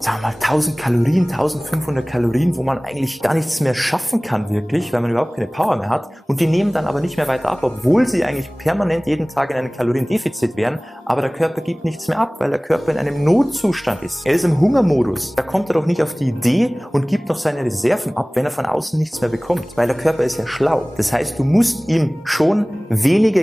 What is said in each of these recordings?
sagen wir mal 1000 Kalorien, 1500 Kalorien, wo man eigentlich gar nichts mehr schaffen kann wirklich, weil man überhaupt keine Power mehr hat und die nehmen dann aber nicht mehr weiter ab, obwohl sie eigentlich permanent jeden Tag in einem Kaloriendefizit wären, aber der Körper gibt nichts mehr ab, weil der Körper in einem Notzustand ist. Er ist im Hungermodus. Da kommt er doch nicht auf die Idee und gibt noch seine Reserven ab, wenn er von außen nichts mehr bekommt, weil der Körper ist ja schlau. Das heißt, du musst ihm schon weniger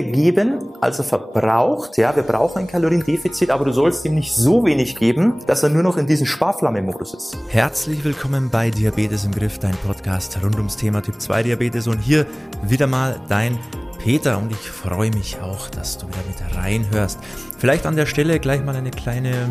geben, als er verbraucht. Ja, wir brauchen ein Kaloriendefizit, aber du sollst ihm nicht so wenig geben, dass er nur noch in diesen Spaß Sparflamme-Modus ist. Herzlich willkommen bei Diabetes im Griff, dein Podcast rund ums Thema Typ 2 Diabetes und hier wieder mal dein Peter und ich freue mich auch, dass du wieder mit reinhörst. Vielleicht an der Stelle gleich mal eine kleine,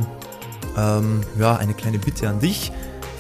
ähm, ja, eine kleine Bitte an dich.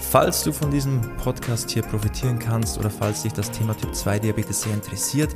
Falls du von diesem Podcast hier profitieren kannst oder falls dich das Thema Typ 2 Diabetes sehr interessiert,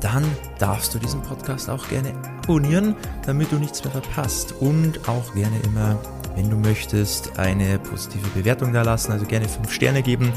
dann darfst du diesen Podcast auch gerne abonnieren, damit du nichts mehr verpasst und auch gerne immer wenn du möchtest, eine positive Bewertung da lassen, also gerne 5 Sterne geben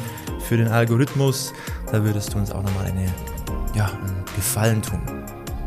für den Algorithmus. Da würdest du uns auch nochmal eine, ja, einen Gefallen tun.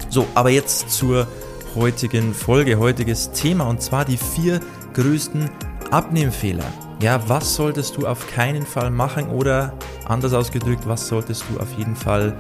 So, aber jetzt zur heutigen Folge, heutiges Thema und zwar die vier größten Abnehmfehler. Ja, was solltest du auf keinen Fall machen oder anders ausgedrückt, was solltest du auf jeden Fall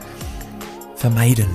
vermeiden?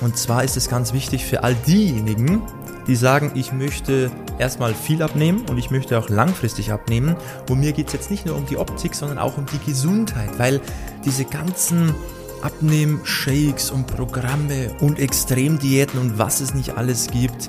Und zwar ist es ganz wichtig für all diejenigen, die sagen, ich möchte erstmal viel abnehmen und ich möchte auch langfristig abnehmen. Und mir geht es jetzt nicht nur um die Optik, sondern auch um die Gesundheit, weil diese ganzen Abnehm-Shakes und Programme und Extremdiäten und was es nicht alles gibt,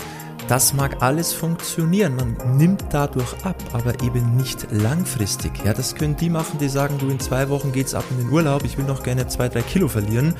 das mag alles funktionieren. Man nimmt dadurch ab, aber eben nicht langfristig. Ja, das können die machen, die sagen, du in zwei Wochen geht's ab in den Urlaub, ich will noch gerne zwei, drei Kilo verlieren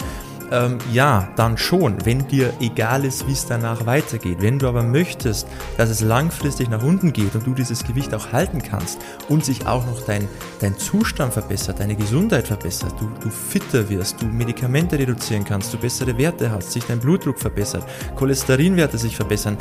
ähm, ja, dann schon, wenn dir egal ist, wie es danach weitergeht. Wenn du aber möchtest, dass es langfristig nach unten geht und du dieses Gewicht auch halten kannst und sich auch noch dein, dein Zustand verbessert, deine Gesundheit verbessert, du, du fitter wirst, du Medikamente reduzieren kannst, du bessere Werte hast, sich dein Blutdruck verbessert, Cholesterinwerte sich verbessern,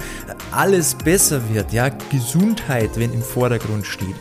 alles besser wird, ja, Gesundheit, wenn im Vordergrund steht,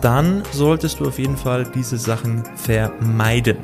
dann solltest du auf jeden Fall diese Sachen vermeiden.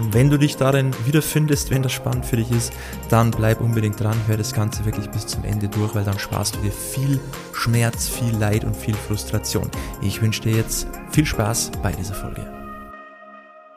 Und wenn du dich darin wiederfindest, wenn das spannend für dich ist, dann bleib unbedingt dran, hör das Ganze wirklich bis zum Ende durch, weil dann sparst du dir viel Schmerz, viel Leid und viel Frustration. Ich wünsche dir jetzt viel Spaß bei dieser Folge.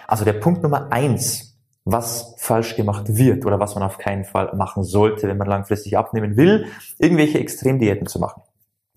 Also der Punkt Nummer eins, was falsch gemacht wird oder was man auf keinen Fall machen sollte, wenn man langfristig abnehmen will, irgendwelche Extremdiäten zu machen.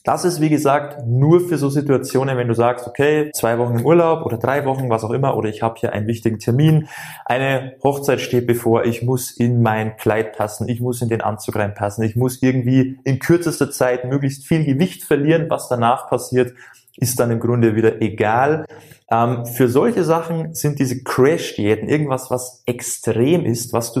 Das ist, wie gesagt, nur für so Situationen, wenn du sagst, okay, zwei Wochen im Urlaub oder drei Wochen, was auch immer, oder ich habe hier einen wichtigen Termin, eine Hochzeit steht bevor, ich muss in mein Kleid passen, ich muss in den Anzug reinpassen, ich muss irgendwie in kürzester Zeit möglichst viel Gewicht verlieren, was danach passiert, ist dann im Grunde wieder egal. Ähm, für solche Sachen sind diese Crash-Diäten irgendwas, was extrem ist, was du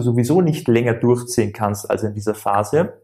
sowieso nicht länger durchziehen kannst als in dieser Phase.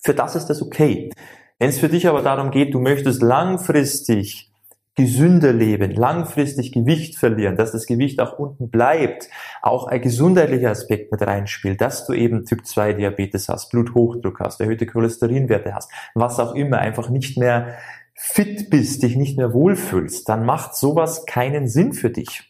Für das ist das okay. Wenn es für dich aber darum geht, du möchtest langfristig gesünder leben, langfristig Gewicht verlieren, dass das Gewicht auch unten bleibt, auch ein gesundheitlicher Aspekt mit reinspielt, dass du eben Typ 2 Diabetes hast, Bluthochdruck hast, erhöhte Cholesterinwerte hast, was auch immer, einfach nicht mehr fit bist, dich nicht mehr wohlfühlst, dann macht sowas keinen Sinn für dich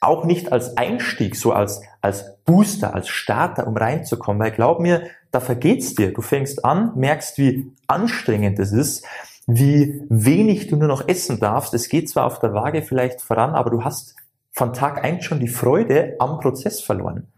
auch nicht als Einstieg, so als, als Booster, als Starter, um reinzukommen. Weil glaub mir, da vergeht's dir. Du fängst an, merkst, wie anstrengend es ist, wie wenig du nur noch essen darfst. Es geht zwar auf der Waage vielleicht voran, aber du hast von Tag eins schon die Freude am Prozess verloren.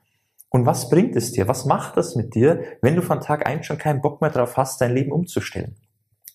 Und was bringt es dir? Was macht das mit dir, wenn du von Tag eins schon keinen Bock mehr drauf hast, dein Leben umzustellen?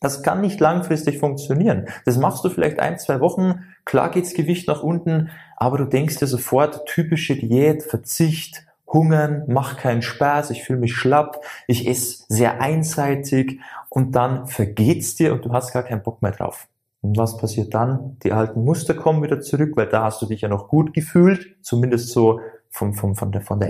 Das kann nicht langfristig funktionieren. Das machst du vielleicht ein, zwei Wochen, klar geht's Gewicht nach unten, aber du denkst dir sofort, typische Diät, Verzicht, Hungern, macht keinen Spaß, ich fühle mich schlapp, ich esse sehr einseitig und dann vergeht's dir und du hast gar keinen Bock mehr drauf. Und was passiert dann? Die alten Muster kommen wieder zurück, weil da hast du dich ja noch gut gefühlt, zumindest so vom, vom, von, der, von der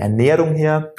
Ernährung her.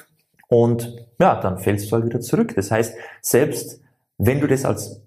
Und ja, dann fällst du halt wieder zurück. Das heißt, selbst wenn du das als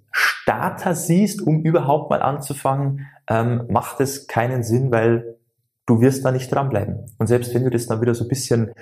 Starter siehst, um überhaupt mal anzufangen, ähm, macht es keinen Sinn, weil du wirst da nicht dranbleiben. Und selbst wenn du das dann wieder so ein bisschen,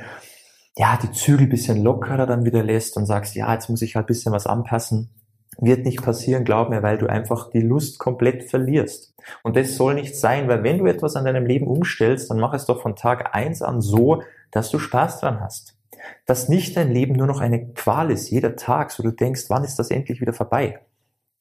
ja, die Zügel bisschen lockerer dann wieder lässt und sagst, ja, jetzt muss ich halt bisschen was anpassen, wird nicht passieren, glaub mir, weil du einfach die Lust komplett verlierst. Und das soll nicht sein, weil wenn du etwas an deinem Leben umstellst, dann mach es doch von Tag eins an so, dass du Spaß dran hast. Dass nicht dein Leben nur noch eine Qual ist, jeder Tag, so du denkst, wann ist das endlich wieder vorbei?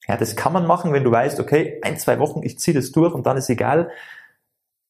Ja, das kann man machen, wenn du weißt, okay, ein, zwei Wochen, ich ziehe das durch und dann ist egal.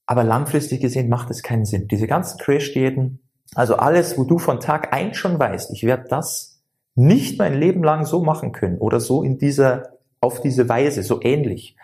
Aber langfristig gesehen macht es keinen Sinn. Diese ganzen Crash-Diäten, also alles, wo du von Tag eins schon weißt, ich werde das nicht mein Leben lang so machen können oder so in dieser, auf diese Weise, so ähnlich,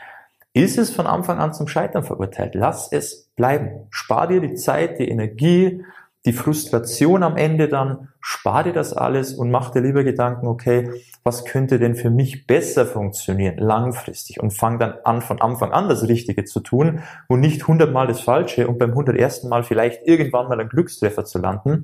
ist es von Anfang an zum Scheitern verurteilt. Lass es bleiben. Spar dir die Zeit, die Energie, die Frustration am Ende dann, spar dir das alles und mach dir lieber Gedanken, okay, was könnte denn für mich besser funktionieren, langfristig und fang dann an, von Anfang an das Richtige zu tun und nicht hundertmal das Falsche und beim hundertersten Mal vielleicht irgendwann mal einen Glückstreffer zu landen.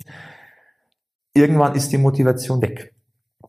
Irgendwann ist die Motivation weg.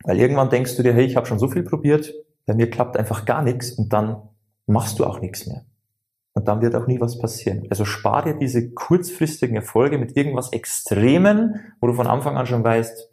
Weil irgendwann denkst du dir, hey, ich habe schon so viel probiert, bei mir klappt einfach gar nichts und dann machst du auch nichts mehr. Und dann wird auch nie was passieren. Also spar dir diese kurzfristigen Erfolge mit irgendwas Extremen, wo du von Anfang an schon weißt,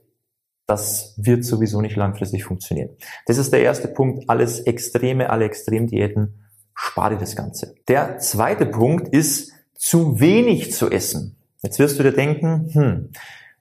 das wird sowieso nicht langfristig funktionieren. Das ist der erste Punkt. Alles Extreme, alle Extremdiäten, spar dir das Ganze. Der zweite Punkt ist, zu wenig zu essen. Jetzt wirst du dir denken, hm,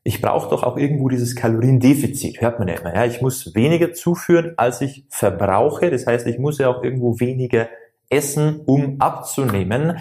ich brauche doch auch irgendwo dieses Kaloriendefizit, hört man ja immer. Ja, ich muss weniger zuführen, als ich verbrauche. Das heißt, ich muss ja auch irgendwo weniger essen, um abzunehmen.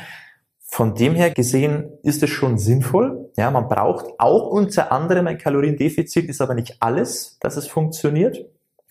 Von dem her gesehen ist es schon sinnvoll. Ja, man braucht auch unter anderem ein Kaloriendefizit, ist aber nicht alles, dass es funktioniert.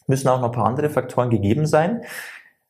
Müssen auch noch ein paar andere Faktoren gegeben sein.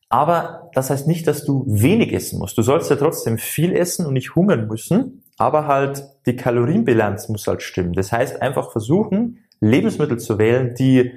Aber das heißt nicht, dass du wenig essen musst. Du sollst ja trotzdem viel essen und nicht hungern müssen. Aber halt die Kalorienbilanz muss halt stimmen. Das heißt einfach versuchen, Lebensmittel zu wählen, die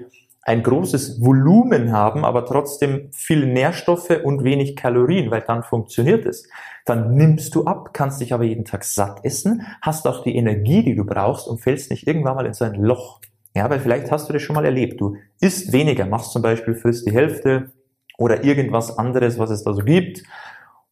ein großes Volumen haben, aber trotzdem viele Nährstoffe und wenig Kalorien, weil dann funktioniert es. Dann nimmst du ab, kannst dich aber jeden Tag satt essen, hast auch die Energie, die du brauchst und fällst nicht irgendwann mal in so ein Loch. Ja, weil vielleicht hast du das schon mal erlebt. Du isst weniger, machst zum Beispiel frisst die Hälfte oder irgendwas anderes, was es da so gibt.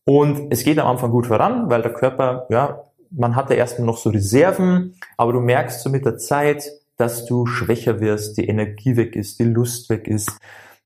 Und es geht am Anfang gut voran, weil der Körper, ja, man hat ja erstmal noch so Reserven, aber du merkst so mit der Zeit, dass du schwächer wirst, die Energie weg ist, die Lust weg ist.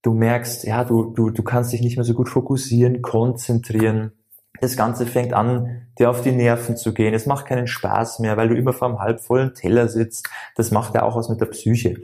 Du merkst, ja, du, du, du kannst dich nicht mehr so gut fokussieren, konzentrieren. Das Ganze fängt an, dir auf die Nerven zu gehen. Es macht keinen Spaß mehr, weil du immer vor einem halbvollen Teller sitzt. Das macht ja auch was mit der Psyche.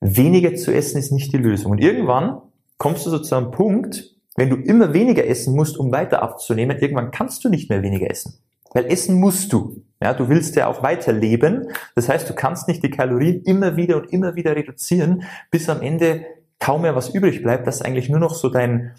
Weniger zu essen ist nicht die Lösung. Und irgendwann kommst du so zu einem Punkt, wenn du immer weniger essen musst, um weiter abzunehmen, irgendwann kannst du nicht mehr weniger essen. Weil essen musst du. Ja, du willst ja auch weiterleben. Das heißt, du kannst nicht die Kalorien immer wieder und immer wieder reduzieren, bis am Ende kaum mehr was übrig bleibt, dass eigentlich nur noch so dein,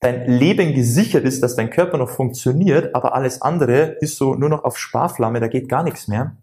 dein Leben gesichert ist, dass dein Körper noch funktioniert, aber alles andere ist so nur noch auf Sparflamme, da geht gar nichts mehr,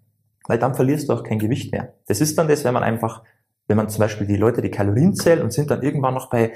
weil dann verlierst du auch kein Gewicht mehr. Das ist dann das, wenn man einfach, wenn man zum Beispiel die Leute die Kalorien zählt und sind dann irgendwann noch bei,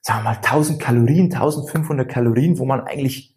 sagen wir mal, 1000 Kalorien, 1500 Kalorien, wo man eigentlich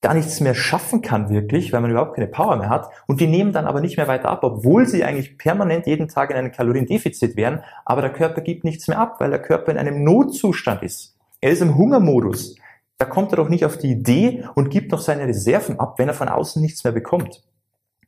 gar nichts mehr schaffen kann wirklich, weil man überhaupt keine Power mehr hat und die nehmen dann aber nicht mehr weiter ab, obwohl sie eigentlich permanent jeden Tag in einem Kaloriendefizit wären, aber der Körper gibt nichts mehr ab, weil der Körper in einem Notzustand ist. Er ist im Hungermodus. Da kommt er doch nicht auf die Idee und gibt noch seine Reserven ab, wenn er von außen nichts mehr bekommt.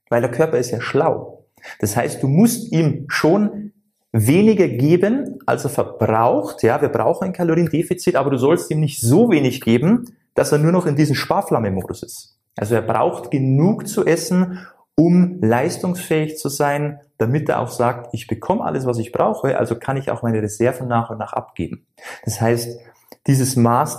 Weil der Körper ist ja schlau. Das heißt, du musst ihm schon weniger geben, als er verbraucht. Ja, wir brauchen ein Kaloriendefizit, aber du sollst ihm nicht so wenig geben, dass er nur noch in diesem Sparflamme-Modus ist. Also er braucht genug zu essen, um leistungsfähig zu sein, damit er auch sagt, ich bekomme alles, was ich brauche, also kann ich auch meine Reserven nach und nach abgeben. Das heißt, dieses Maß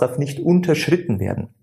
darf nicht unterschritten werden.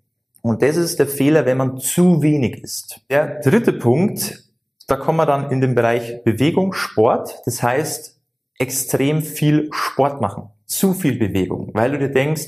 Und das ist der Fehler, wenn man zu wenig isst. Der dritte Punkt, da kommen wir dann in den Bereich Bewegung, Sport. Das heißt, extrem viel Sport machen. Zu viel Bewegung, weil du dir denkst,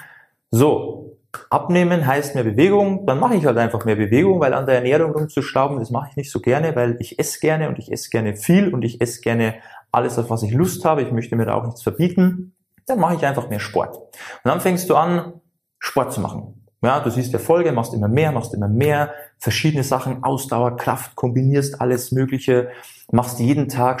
so, Abnehmen heißt mehr Bewegung, dann mache ich halt einfach mehr Bewegung, weil an der Ernährung rumzuschrauben, das mache ich nicht so gerne, weil ich esse gerne und ich esse gerne viel und ich esse gerne alles, auf was ich Lust habe. Ich möchte mir da auch nichts verbieten. Dann mache ich einfach mehr Sport. Und dann fängst du an, Sport zu machen. Ja, du siehst Erfolge, machst immer mehr, machst immer mehr, verschiedene Sachen, Ausdauer, Kraft, kombinierst alles Mögliche, machst jeden Tag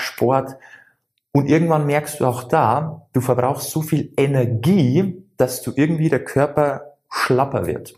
Sport. Und irgendwann merkst du auch da, du verbrauchst so viel Energie, dass du irgendwie der Körper schlapper wird.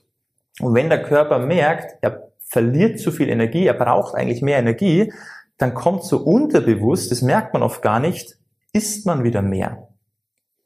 Und wenn der Körper merkt, er verliert zu viel Energie, er braucht eigentlich mehr Energie, dann kommt so unterbewusst, das merkt man oft gar nicht, isst man wieder mehr.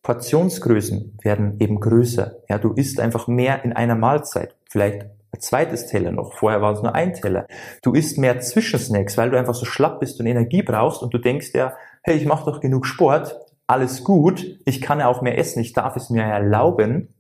Portionsgrößen werden eben größer. Ja, du isst einfach mehr in einer Mahlzeit. Vielleicht ein zweites Teller noch. Vorher war es nur ein Teller. Du isst mehr Zwischensnacks, weil du einfach so schlapp bist und Energie brauchst und du denkst ja, hey, ich mache doch genug Sport, alles gut, ich kann ja auch mehr essen, ich darf es mir erlauben.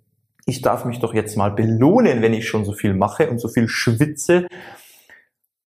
Ich darf mich doch jetzt mal belohnen, wenn ich schon so viel mache und so viel schwitze.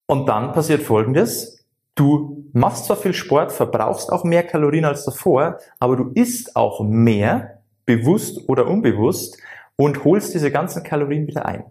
Und dann passiert Folgendes. Du machst zwar viel Sport, verbrauchst auch mehr Kalorien als davor, aber du isst auch mehr, bewusst oder unbewusst, und holst diese ganzen Kalorien wieder ein.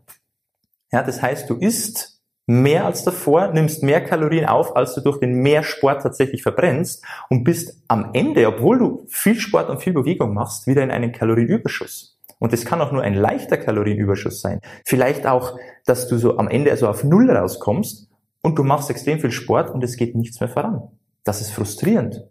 Ja, das heißt, du isst mehr als davor, nimmst mehr Kalorien auf, als du durch den mehr Sport tatsächlich verbrennst und bist am Ende, obwohl du viel Sport und viel Bewegung machst, wieder in einem Kalorienüberschuss. Und es kann auch nur ein leichter Kalorienüberschuss sein. Vielleicht auch, dass du so am Ende also auf Null rauskommst und du machst extrem viel Sport und es geht nichts mehr voran. Das ist frustrierend.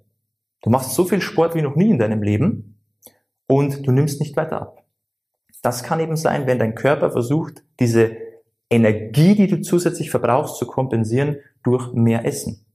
Du machst so viel Sport wie noch nie in deinem Leben und du nimmst nicht weiter ab. Das kann eben sein, wenn dein Körper versucht, diese Energie, die du zusätzlich verbrauchst, zu kompensieren durch mehr Essen.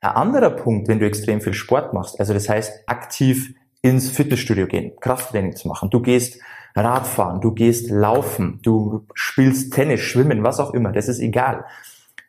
Ein anderer Punkt, wenn du extrem viel Sport machst, also das heißt aktiv ins Fitnessstudio gehen, Krafttraining zu machen, du gehst Radfahren, du gehst laufen, du spielst Tennis, Schwimmen, was auch immer, das ist egal.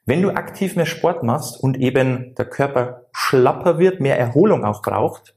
Wenn du aktiv mehr Sport machst und eben der Körper schlapper wird, mehr Erholung auch braucht,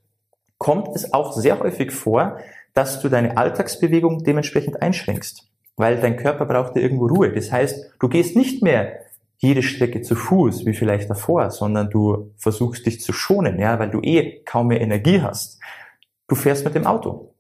kommt es auch sehr häufig vor, dass du deine Alltagsbewegung dementsprechend einschränkst weil dein Körper braucht ja irgendwo Ruhe. Das heißt, du gehst nicht mehr jede Strecke zu Fuß, wie vielleicht davor, sondern du versuchst dich zu schonen, ja, weil du eh kaum mehr Energie hast. Du fährst mit dem Auto.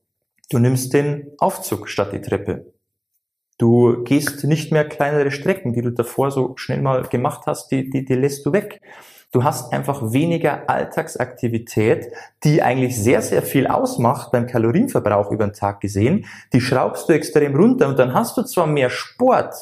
Du nimmst den Aufzug statt die Treppe. Du gehst nicht mehr kleinere Strecken, die du davor so schnell mal gemacht hast, die, die, die lässt du weg. Du hast einfach weniger Alltagsaktivität, die eigentlich sehr, sehr viel ausmacht beim Kalorienverbrauch über den Tag gesehen. Die schraubst du extrem runter und dann hast du zwar mehr Sport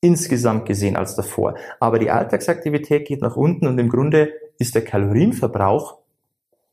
insgesamt gesehen als davor, aber die Alltagsaktivität geht nach unten und im Grunde ist der Kalorienverbrauch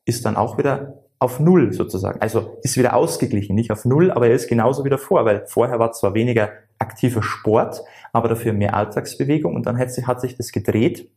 ist dann auch wieder auf Null sozusagen. Also ist wieder ausgeglichen, nicht auf Null, aber er ist genauso wie davor, weil vorher war zwar weniger aktiver Sport, aber dafür mehr Alltagsbewegung und dann hat sich, hat sich das gedreht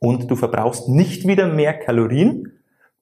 und du verbrauchst nicht wieder mehr Kalorien,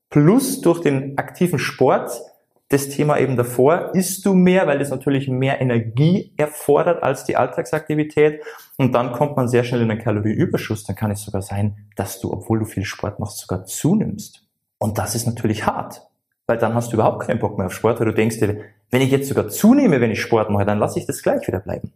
plus durch den aktiven Sport, das Thema eben davor, isst du mehr, weil es natürlich mehr Energie erfordert als die Alltagsaktivität und dann kommt man sehr schnell in einen Kalorienüberschuss. Dann kann es sogar sein, dass du, obwohl du viel Sport machst, sogar zunimmst. Und das ist natürlich hart, weil dann hast du überhaupt keinen Bock mehr auf Sport, weil du denkst dir, wenn ich jetzt sogar zunehme, wenn ich Sport mache, dann lasse ich das gleich wieder bleiben.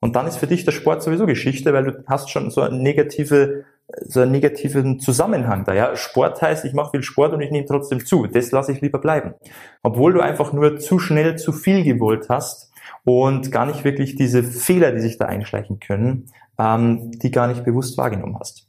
Und dann ist für dich der Sport sowieso Geschichte, weil du hast schon so eine negative so einen negativen Zusammenhang da. Ja? Sport heißt, ich mache viel Sport und ich nehme trotzdem zu. Das lasse ich lieber bleiben. Obwohl du einfach nur zu schnell zu viel gewollt hast und gar nicht wirklich diese Fehler, die sich da einschleichen können, ähm, die gar nicht bewusst wahrgenommen hast.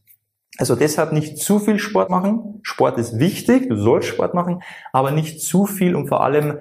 Also deshalb nicht zu viel Sport machen. Sport ist wichtig, du sollst Sport machen, aber nicht zu viel und vor allem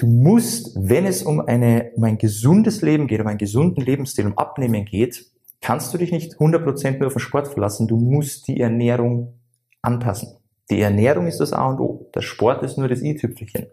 Du musst, wenn es um, eine, um ein gesundes Leben geht, um einen gesunden Lebensstil, um Abnehmen geht, kannst du dich nicht 100% nur auf den Sport verlassen. Du musst die Ernährung anpassen. Die Ernährung ist das A und O. Der Sport ist nur das i-Tüpfelchen.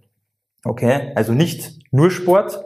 Okay? Also nicht nur Sport,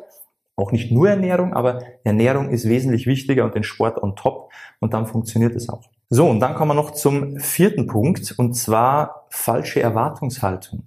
auch nicht nur Ernährung, aber Ernährung ist wesentlich wichtiger und den Sport on top und dann funktioniert es auch. So, und dann kommen wir noch zum vierten Punkt und zwar falsche Erwartungshaltung,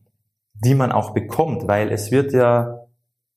die man auch bekommt, weil es wird ja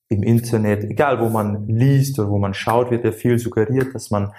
im Internet, egal wo man liest oder wo man schaut, wird ja viel suggeriert, dass man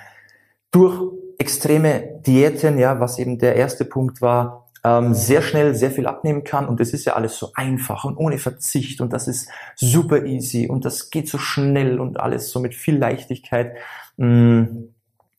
durch extreme Diäten, ja, was eben der erste Punkt war, ähm, sehr schnell sehr viel abnehmen kann. Und das ist ja alles so einfach und ohne Verzicht. Und das ist super easy. Und das geht so schnell und alles so mit viel Leichtigkeit. Mm,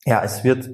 ja, es wird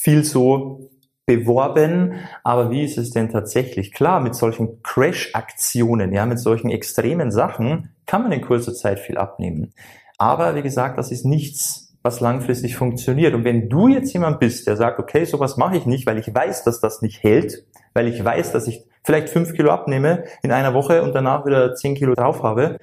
viel so beworben, aber wie ist es denn tatsächlich? Klar, mit solchen Crash-Aktionen, ja, mit solchen extremen Sachen kann man in kurzer Zeit viel abnehmen. Aber wie gesagt, das ist nichts was langfristig funktioniert. Und wenn du jetzt jemand bist, der sagt, okay, sowas mache ich nicht, weil ich weiß, dass das nicht hält, weil ich weiß, dass ich vielleicht fünf Kilo abnehme in einer Woche und danach wieder zehn Kilo drauf habe,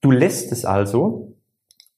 du lässt es also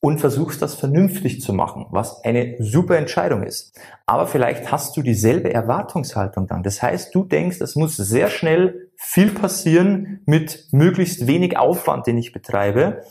und versuchst das vernünftig zu machen, was eine super Entscheidung ist. Aber vielleicht hast du dieselbe Erwartungshaltung dann. Das heißt, du denkst, es muss sehr schnell viel passieren mit möglichst wenig Aufwand, den ich betreibe.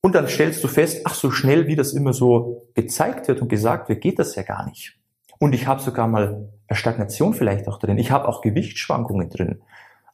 Und dann stellst du fest, ach so schnell, wie das immer so gezeigt wird und gesagt wird, geht das ja gar nicht. Und ich habe sogar mal eine Stagnation vielleicht auch drin. Ich habe auch Gewichtsschwankungen drin.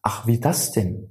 Ach, wie das denn?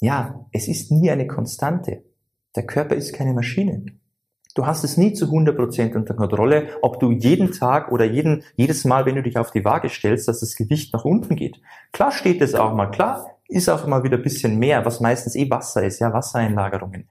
Ja, es ist nie eine Konstante. Der Körper ist keine Maschine. Du hast es nie zu 100% unter Kontrolle, ob du jeden Tag oder jeden, jedes Mal, wenn du dich auf die Waage stellst, dass das Gewicht nach unten geht. Klar steht es auch mal, klar ist auch immer wieder ein bisschen mehr, was meistens eh Wasser ist, ja, Wassereinlagerungen.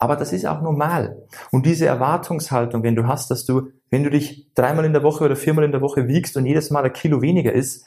Aber das ist auch normal. Und diese Erwartungshaltung, wenn du hast, dass du, wenn du dich dreimal in der Woche oder viermal in der Woche wiegst und jedes Mal ein Kilo weniger ist,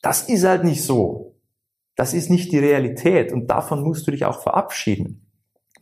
das ist halt nicht so. Das ist nicht die Realität und davon musst du dich auch verabschieden.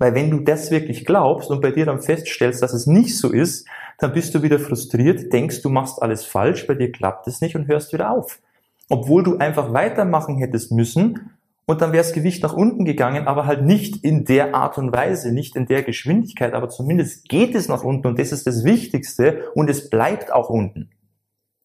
Weil wenn du das wirklich glaubst und bei dir dann feststellst, dass es nicht so ist, dann bist du wieder frustriert, denkst, du machst alles falsch, bei dir klappt es nicht und hörst wieder auf. Obwohl du einfach weitermachen hättest müssen und dann wäre das Gewicht nach unten gegangen, aber halt nicht in der Art und Weise, nicht in der Geschwindigkeit, aber zumindest geht es nach unten und das ist das Wichtigste und es bleibt auch unten.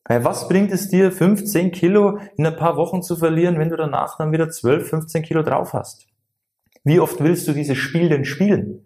Weil was bringt es dir, 15 Kilo in ein paar Wochen zu verlieren, wenn du danach dann wieder 12, 15 Kilo drauf hast? Wie oft willst du dieses Spiel denn spielen?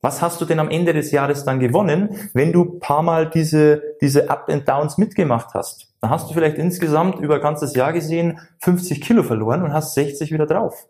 Was hast du denn am Ende des Jahres dann gewonnen, wenn du paar Mal diese, diese Up and Downs mitgemacht hast? Dann hast du vielleicht insgesamt über ganzes Jahr gesehen 50 Kilo verloren und hast 60 wieder drauf.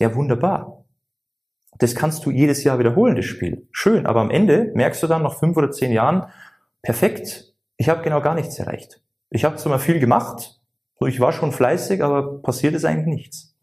Ja, wunderbar. Das kannst du jedes Jahr wiederholen, das Spiel. Schön, aber am Ende merkst du dann nach fünf oder zehn Jahren, perfekt, ich habe genau gar nichts erreicht. Ich habe zwar mal viel gemacht, so ich war schon fleißig, aber passiert ist eigentlich nichts.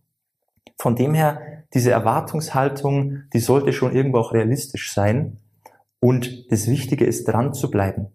Von dem her, diese Erwartungshaltung, die sollte schon irgendwo auch realistisch sein. Und das Wichtige ist, dran zu bleiben.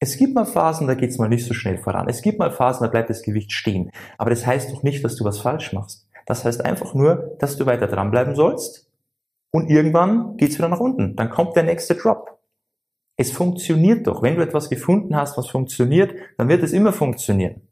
Es gibt mal Phasen, da geht's mal nicht so schnell voran. Es gibt mal Phasen, da bleibt das Gewicht stehen. Aber das heißt doch nicht, dass du was falsch machst. Das heißt einfach nur, dass du weiter dranbleiben sollst. Und irgendwann geht's wieder nach unten. Dann kommt der nächste Drop. Es funktioniert doch. Wenn du etwas gefunden hast, was funktioniert, dann wird es immer funktionieren.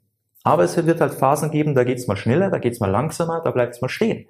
Aber es wird halt Phasen geben, da geht's mal schneller, da geht's mal langsamer, da bleibt's mal stehen.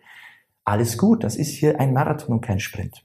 Alles gut, das ist hier ein Marathon und kein Sprint.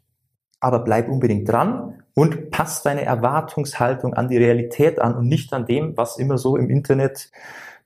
Aber bleib unbedingt dran und pass deine Erwartungshaltung an die Realität an und nicht an dem, was immer so im Internet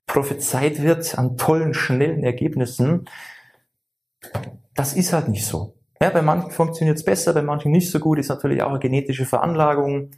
prophezeit wird, an tollen, schnellen Ergebnissen. Das ist halt nicht so. Ja, bei manchen funktioniert es besser, bei manchen nicht so gut, ist natürlich auch eine genetische Veranlagung.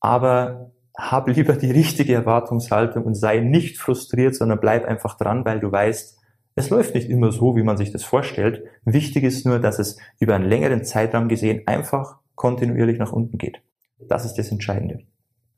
Aber hab lieber die richtige Erwartungshaltung und sei nicht frustriert, sondern bleib einfach dran, weil du weißt, es läuft nicht immer so, wie man sich das vorstellt. Wichtig ist nur, dass es über einen längeren Zeitraum gesehen einfach kontinuierlich nach unten geht. Das ist das Entscheidende.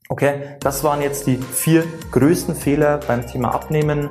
Okay, das waren jetzt die vier größten Fehler beim Thema Abnehmen.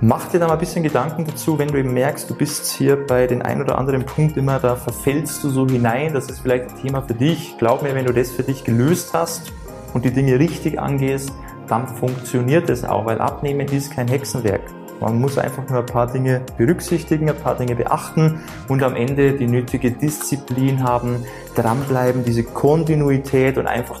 Mach dir da mal ein bisschen Gedanken dazu, wenn du eben merkst, du bist hier bei den ein oder anderen Punkt immer, da verfällst du so hinein, das ist vielleicht ein Thema für dich. Glaub mir, wenn du das für dich gelöst hast, und die Dinge richtig angehst, dann funktioniert es auch, weil Abnehmen ist kein Hexenwerk. Man muss einfach nur ein paar Dinge berücksichtigen, ein paar Dinge beachten und am Ende die nötige Disziplin haben, dranbleiben, diese Kontinuität und einfach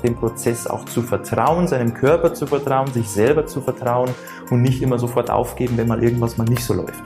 dem Prozess auch zu vertrauen, seinem Körper zu vertrauen, sich selber zu vertrauen und nicht immer sofort aufgeben, wenn mal irgendwas mal nicht so läuft.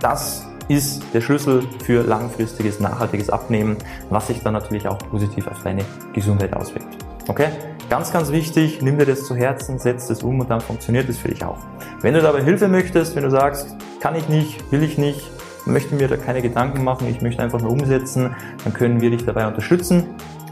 Das ist der Schlüssel für langfristiges, nachhaltiges Abnehmen, was sich dann natürlich auch positiv auf deine Gesundheit auswirkt. Okay? Ganz, ganz wichtig, nimm dir das zu Herzen, setz das um und dann funktioniert es für dich auch. Wenn du dabei Hilfe möchtest, wenn du sagst, kann ich nicht, will ich nicht, möchte mir da keine Gedanken machen, ich möchte einfach nur umsetzen, dann können wir dich dabei unterstützen.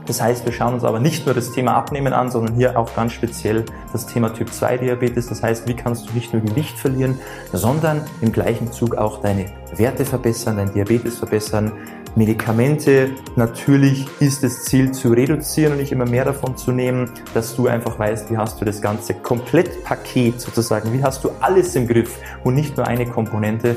Das heißt, wir schauen uns aber nicht nur das Thema Abnehmen an, sondern hier auch ganz speziell das Thema Typ 2 Diabetes. Das heißt, wie kannst du nicht nur Gewicht verlieren, sondern im gleichen Zug auch deine Werte verbessern, dein Diabetes verbessern, Medikamente, natürlich ist das Ziel zu reduzieren und nicht immer mehr davon zu nehmen, dass du einfach weißt, wie hast du das ganze Komplettpaket sozusagen, wie hast du alles im Griff und nicht nur eine Komponente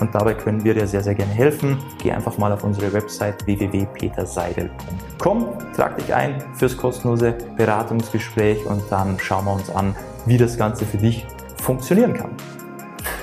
und dabei können wir dir sehr, sehr gerne helfen. Geh einfach mal auf unsere Website www.peterseidel.com, trag dich ein fürs kostenlose Beratungsgespräch und dann schauen wir uns an, wie das Ganze für dich funktionieren kann.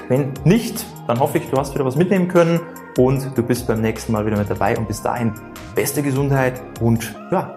Wenn nicht, dann hoffe ich, du hast wieder was mitnehmen können und du bist beim nächsten Mal wieder mit dabei und bis dahin beste Gesundheit und ja,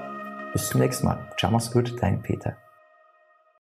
bis zum nächsten Mal. Ciao, mach's gut, dein Peter.